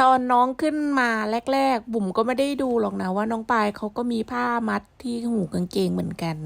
ตอนน้องขึ้นมาแรก ๆ บุ๋มก็ไม่ได้ดูหรอกนะว่าน้องปายเขาก็มีผ้ามัดที่หูกางเกงเหมือนกัน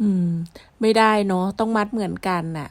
อืม ไม่ได้เนาะต้องมัดเหมือนกันน่ะ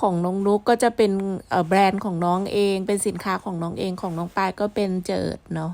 ของน้องนุกก็จะเป็นแบรนด์ของน้องเอง เป็นสินค้าของน้องเองของน้องปายก็เป็นเจิดเนาะ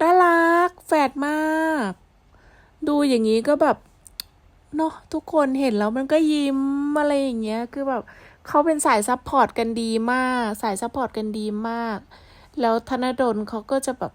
น่ารักแฝดมาก ดูอย่างนี้ก็แบบเนาะทุกคนเห็นแล้วมันก็ยิ้มอะไรอย่างเงี้ย คือแบบเขาเป็นสายซัพพอร์ตกันดีมาก สายซัพพอร์ตกันดีมาก แล้วธนดลเขาก็จะแบบ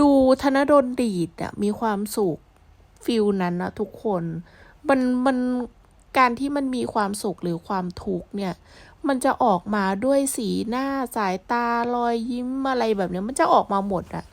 ดูธนดลดีดอะมีความสุขฟิลนั้นนะทุกคนมันมันการที่มันมีความสุขหรือความทุกข์เนี่ย มันจะออกมาด้วยสีหน้าสายตารอยยิ้มอะไรแบบเนี้ยมันจะออกมาหมดอะ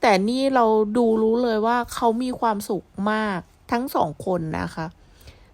แต่นี่เราดูรู้เลยว่าเขามีความสุขมากทั้งสองคนนะคะ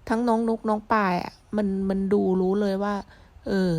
ทั้งน้องนุกน้องปายอะมันมันดูรู้เลยว่า เออ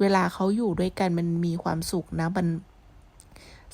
เวลาเขาอยู่ด้วยกันมันมีความสุขนะมัน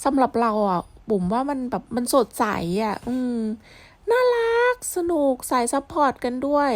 สำหรับเราอะบุ๋มว่ามันแบบมันสดใสอะ อืม น่ารัก สนุกสายซัพพอร์ตกันด้วย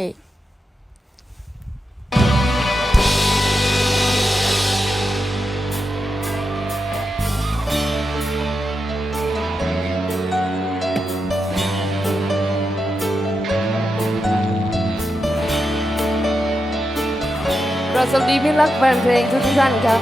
ราบสวัสดีพี่รักแฟนเพลงทุกทุกๆท่านครับ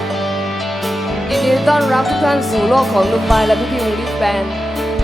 ยินดีต้อนรับทุกท่านสู่โลกของนุ่มบายและพี่พี่มูลิสแบน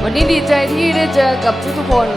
วันนี้ดีใจที่ได้เจอกับทุกๆคน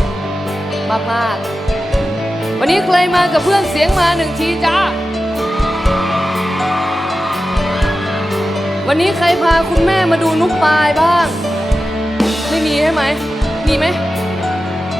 มากๆวันนี้ใครมากับเพื่อนเสียงมาหนึ่งทีจ้าวันนี้ใครพาคุณแม่มาดูนุกปายบ้าง ไม่มีใช่ไหม มีไหม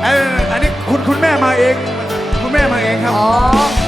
เอออันนี้คุณคุณแม่มาเอง คุณแม่มาเองครับ อ๋อแล้วใคร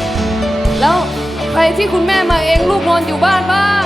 ที่คุณแม่มาเองลูกนอนอยู่บ้านบ้าง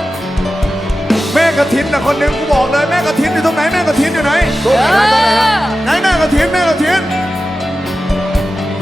แม่กระถินนะคนหนึ่งกูบอกเลยแม่กระถินอยู่ตรงไหนแม่กระถินอยู่ไหนเออไหนแม่กระถินแม่กระถิน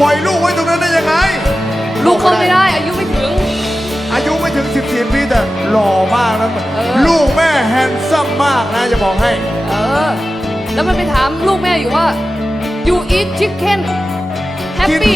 ปล่อยลูกไว้ตรงนั้นได้ยังไง ลูกเข้าไม่ได้ อายุไม่ถึง อายุไม่ถึง 14 ปีแต่หล่อมากนะเออ ลูกแม่แฮนซัมมากนะจะบอกให้ เออ แล้วมันไปถามลูกแม่อยู่ว่า you eat chicken กิน happy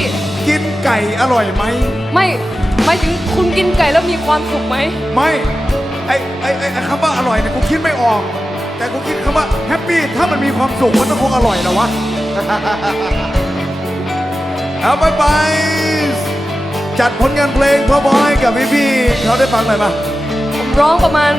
กินไก่อร่อยไหมไม่ หมายถึงคุณกินไก่แล้วมีความสุขไหม ไม่ไอไอไอไอ้คำว่าอร่อยเนี่ยกูคิดไม่ออก แต่กูคิดคำว่าแฮปปี้ถ้ามันมีความสุขมันต้องคงอร่อยแล้ววะ เอาไปไปจัดผลงานเพลงพ่อบอยกับพี่พี่ๆเขาได้ฟังหน่อยปะผมร้องประมาณ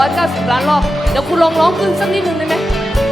890 ล้านรอบ เดี๋ยวคุณลองร้องขึ้นสักนิดนึงได้ไหม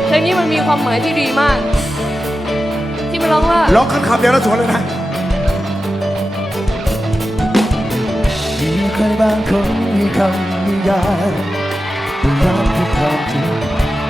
เพลงนี้มันมีความหมายที่ดีมาก ที่มันร้องว่า ร้องขึ้นคำเดียวแล้วสวนเลยนะ ใครบางคนมีคำนิยายว่รักคือความจริง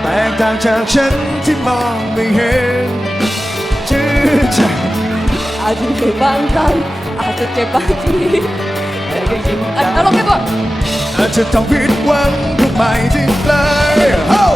แตกต่างจากฉันที่มองไม่เห็นชื่อใจอาจจะเหนื่อยบางครั้งอาจจะเจ็บบางทีแต่ก็ยิ้มอะเอาลองไปก่อนอาจจะต้องผิดหวังก็ไม่จริงเลยเฮ้า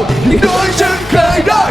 โดยฉันเคยได้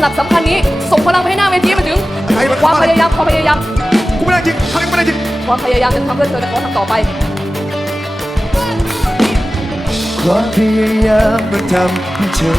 หลับสำคัญนี้ ส่งพลังไปให้หน้าเวทีมาถึง ใครมาความพยายามความพยายามกูไม่ได้จริงทำไมกูไม่ได้จริงความพยายามจะทำเพื่อเธอแต่เขาทำต่อไป ความพยายามมันทำให้เธอ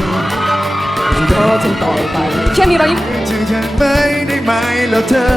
ก็ทำต่อไปแค่มีรอยยิ้มถึงจะไม่ได้ไหมแล้วเธอ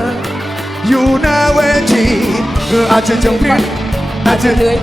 อยู่หน้าเวทีเอออาจจะจงผิดอาจจะเหนื่อย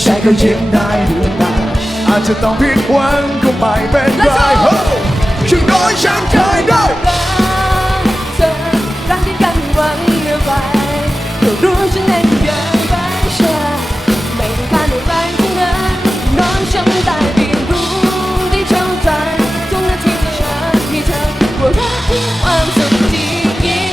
ใช่ก็ยิ้มได้หรือเปล่าอาจจะต้องผิดหวังก็ไม่เป็นไร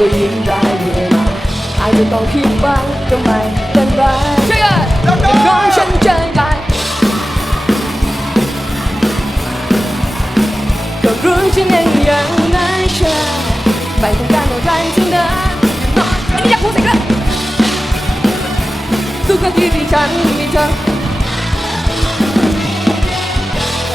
ก็ยิ้มได้เวลาอาจจะต้องคิดบ้างก็ไม่เป็นไรเชื่ออย่างน้อยฉันเจอได้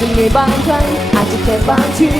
จะมีบางครั้งอาจจะแค่บางที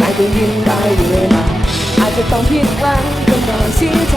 อาจจะยิ้มได้เวลาอาจจะต้องผิดหวังก็นอนเสียใจ